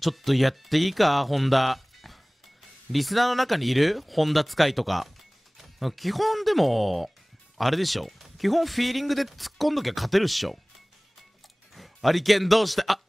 ちょっとやっていいかホンダ。リスナーの中にいるホンダ使いとか。基本でもあれでしょ。基本フィーリングで突っ込んどきゃ勝てるっしょ。アリケンどうしてあ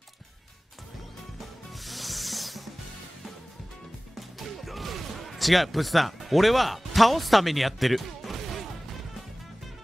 違うプスさん。俺は倒すためにやってる。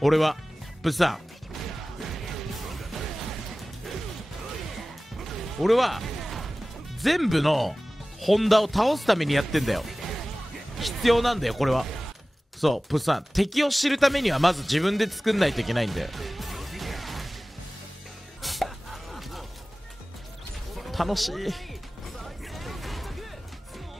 俺はプスさん。俺は全部のホンダを倒すためにやってんだよ。必要なんだよこれは。そうプスさん敵を知るためにはまず自分で作んないといけないんだよ。楽しい。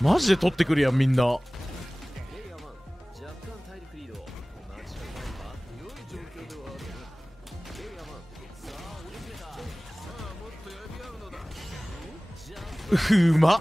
マジで取ってくるやんみんな。うま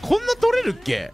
こんな取れるっけ？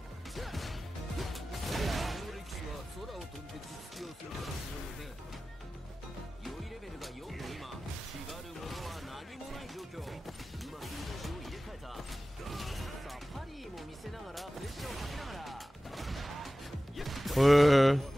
へえ。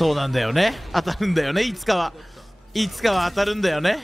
そうなんだよね。当たるんだよねいつかは。いつかは当たるんだよね。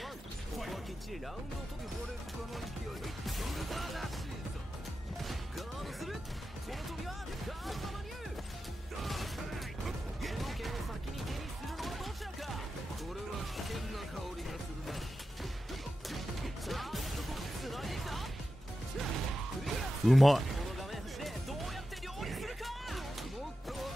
うまい。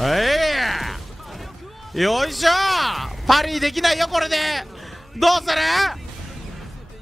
はい。よいしょ。パリできないよこれで。どうする？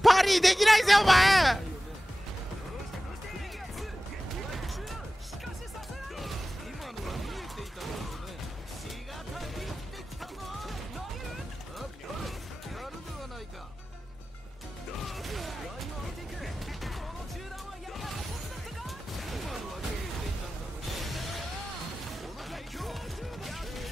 パリできないぜお前。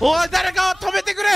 おい誰かを止めてくれ。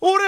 俺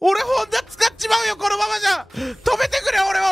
俺ホンダ使っちまうよこのままじゃ。止めてくれ俺を。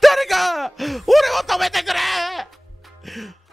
誰か俺を止めてくれ。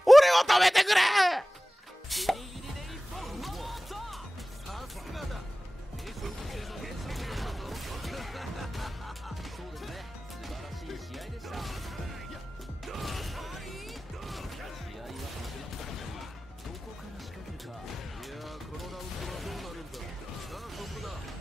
俺を止めてくれ。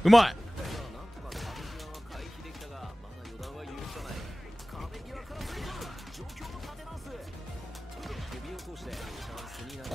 うまい。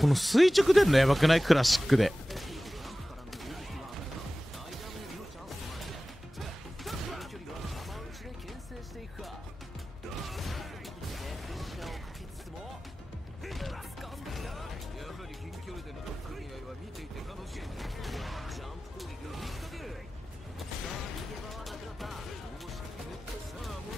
この垂直出んのやばくない？クラシックで。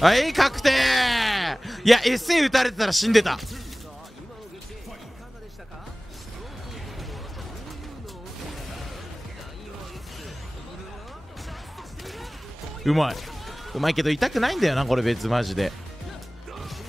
はい確定。いや SA 打たれてたら死んでた。うまい。うまいけど痛くないんだよなこれ別マジで。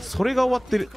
それが終わってる。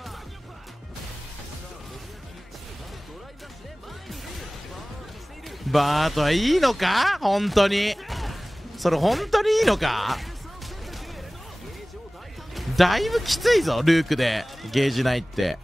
バートはいいのか？本当に。それ本当にいいのか？だいぶきついぞルークで。ゲージないって。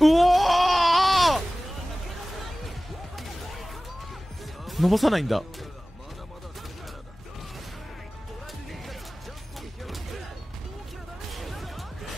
うお伸ばさないんだ。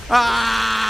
あー！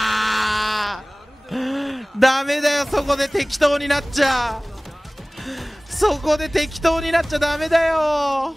ダメだよそこで適当になっちゃ。そこで適当になっちゃダメだよ。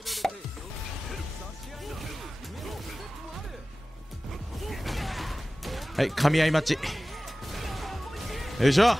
はい噛み合い待ち。よいしょ。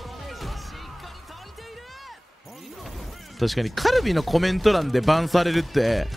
確かにカルビのコメント欄でバンされるって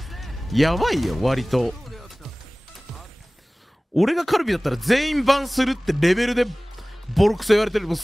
やばいよ割と。俺がカルビだったら全員バンするってレベルでボロクソ言われてる。もう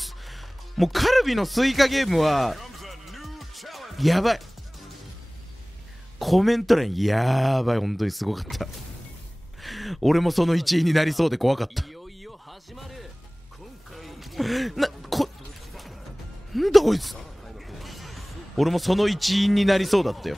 もうカルビのスイカゲームはやばい。コメント欄やばい。本当にすごかった。俺もその一員になりそうで怖かった。なこなんだこいつ。俺もその一員になりそうだったよ。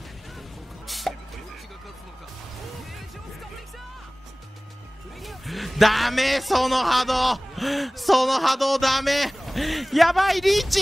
ダメその波動。その波動ダメ。やばいリーチ。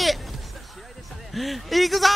いくぞ。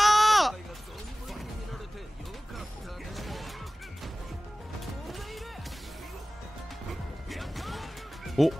お。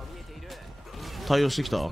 対応してきた？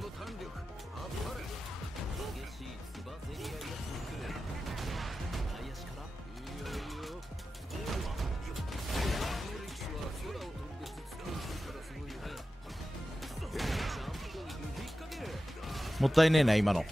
もったいねえな今の。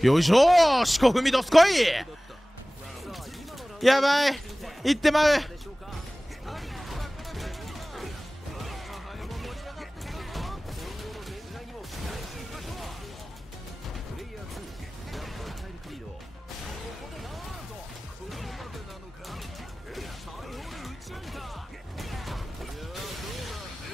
よいしょ四股踏みどすこい。やばい。行ってまう。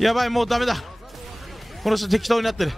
やばいもうダメだ。この人適当になってる。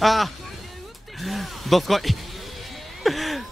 ああ。どすこい。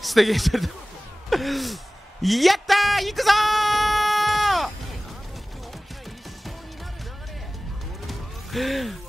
捨てゲーされた。やったー！行くぞ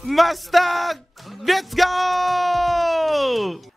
マスターレッツゴー！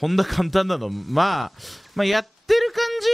こんな簡単なの。まあまあやってる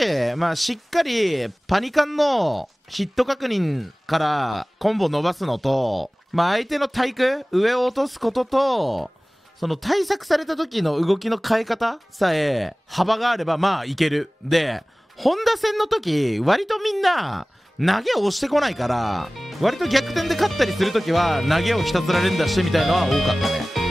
感じ。まあしっかりパニカンのヒット確認からコンボ伸ばすのと、まあ、相手の対空上を落とすこととその対策された時の動きの変え方さえ幅があればまあいける。で本田戦の時割とみんな投げを押してこないから割と逆転で勝ったりする時は投げをひたすら連打してみたいのは多かったね。